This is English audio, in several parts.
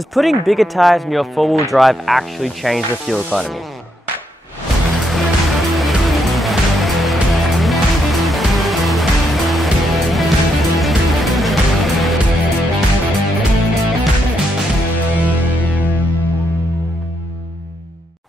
Does putting bigger tyres in your four-wheel drive actually change the fuel economy?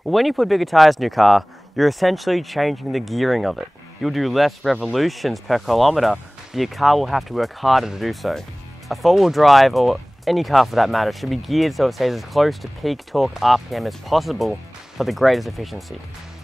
When you put bigger tyres in your car, you're essentially changing the gearing of it. You'll do less revolutions per kilometre, but your car will have to work harder to do so. A four-wheel drive, or any car for that matter, should be geared so it stays as close to peak torque RPM as possible for the greatest efficiency.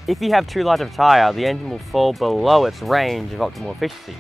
If you have too large of a tyre, the engine will fall below its range of optimal efficiency,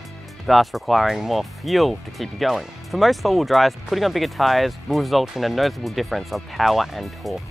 thus requiring more fuel to keep you going. For most four-wheel drives, putting on bigger tyres will result in a noticeable difference of power and torque.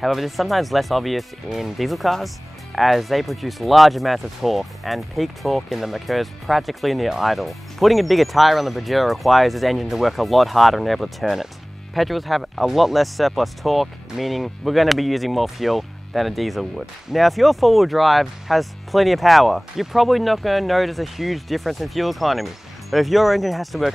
However, this is sometimes less obvious in diesel cars as they produce large amounts of torque and peak torque in them occurs practically near idle. Putting a bigger tyre on the Pajero requires this engine to work a lot harder and able to turn it. Petrols have a lot less surplus torque, meaning we're going to be using more fuel than a diesel would. Now, if your four-wheel drive has plenty of power, you're probably not going to notice a huge difference in fuel economy. But if your engine has to work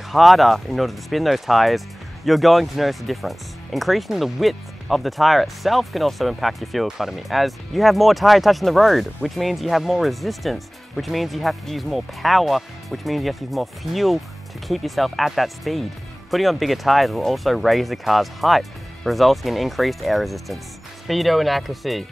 harder in order to spin those tyres, you're going to notice a difference. Increasing the width of the tyre itself can also impact your fuel economy as you have more tyre touching the road, which means you have more resistance, which means you have to use more power, which means you have to use more fuel to keep yourself at that speed. Putting on bigger tyres will also raise the car's height, resulting in increased air resistance. Speedo and accuracy.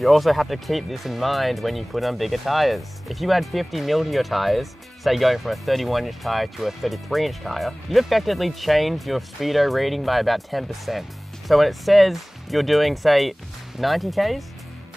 You also have to keep this in mind when you put on bigger tyres. If you add 50 mil to your tyres, say going from a 31 inch tyre to a 33 inch tyre, you've effectively changed your speedo reading by about 10%. So when it says you're doing, say, 90 Ks,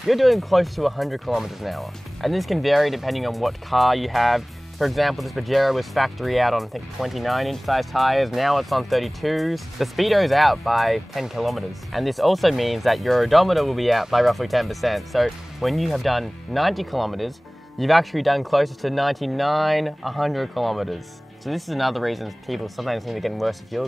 you're doing close to 100 kilometers an hour. And this can vary depending on what car you have. For example, this Pajero was factory out on, I think, 29 inch size tires. Now it's on 32s. The speedo's out by 10 kilometers. And this also means that your odometer will be out by roughly 10%. So when you have done 90 kilometers, you've actually done closer to 99, 100 kilometers. So this is another reason people sometimes think they're getting worse fuel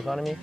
economy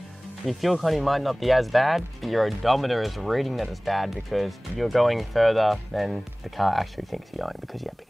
your fuel economy might not be as bad, but your odometer is reading that it's bad because you're going further than the car actually thinks you're going because you have.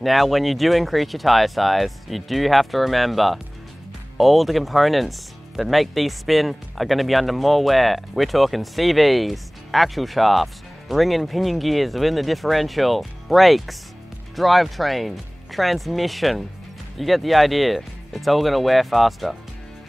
Now, when you do increase your tyre size, you do have to remember all the components that make these spin are going to be under more wear. We're talking CVs, axle shafts, ring and pinion gears within the differential, brakes, drivetrain, transmission. You get the idea. It's all going to wear faster.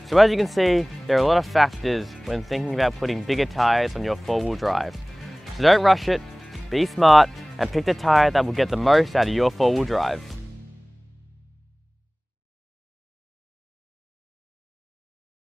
So as you can see, there are a lot of factors when thinking about putting bigger tyres on your four-wheel drive. So don't rush it, be smart, and pick the tyre that will get the most out of your four-wheel drive.